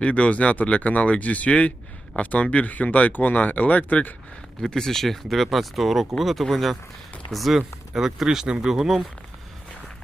Відео знято для каналу XZUA. Автомобіль Hyundai Kona Electric 2019 року виготовлення з електричним двигуном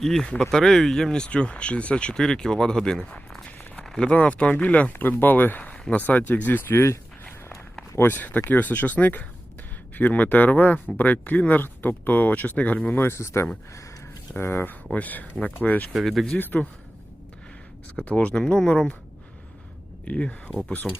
і батареєю ємністю 64 кВт години. Для даного автомобіля придбали на сайті Exist.ua ось такий ось очисник фірми TRV Brake Cleaner, тобто очисник гальмівної системи. Е, Ось наклеєчка від Exist з каталожним номером і описом.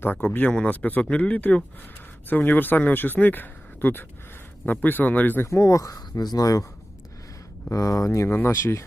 Так, об'єм у нас 500 мл. Це універсальний очисник. Тут написано на різних мовах. Не знаю. Е, ні, на нашій.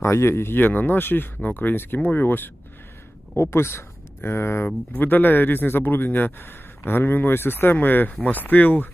А, є, є на нашій, на українській мові. Ось опис. Е, видаляє різні забруднення гальмівної системи, мастил,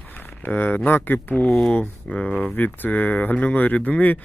е, накипу е, від е, гальмівної рідини,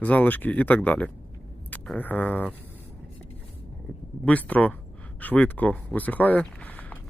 залишки і так далі. Е, Бистро, швидко висихає,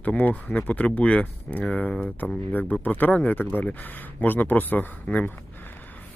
тому не потребує е, там, якби, протирання і так далі. Можна просто ним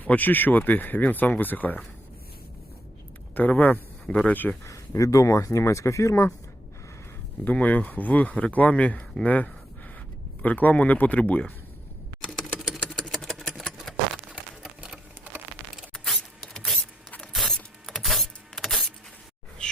очищувати, він сам висихає. ТРВ, до речі, відома німецька фірма. Думаю, в рекламі не, рекламу не потребує.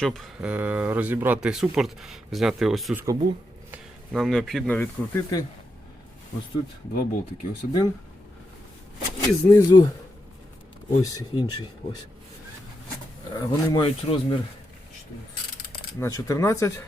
Щоб е, розібрати супорт, зняти ось цю скобу, нам необхідно відкрутити ось тут два болтики. Ось один. І знизу ось інший. Ось. Е, Вони мають розмір на 14.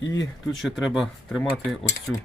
І тут ще треба тримати ось цю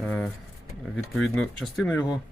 е, відповідну частину його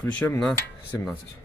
ключем на 17.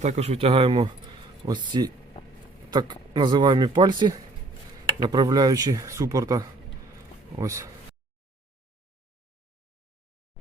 Також витягаємо ось ці так називаємо пальці, направляючи супорта. Ось.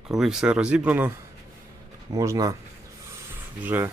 Коли все розібрано, можна вже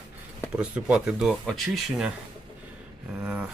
приступати до очищення. Е,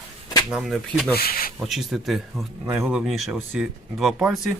Нам необхідно очистити найголовніше ось ці два пальці,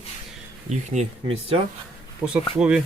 їхні місця посадкові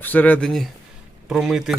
всередині промити.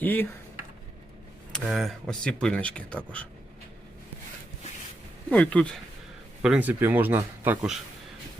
І е, ось ці пильнички також. Ну і тут, в принципі, можна також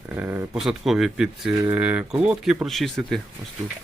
е, посадкові під е, колодки прочистити. Ось тут.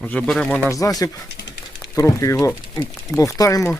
Отже, беремо наш засіб, трохи його бовтаємо